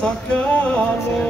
sacalo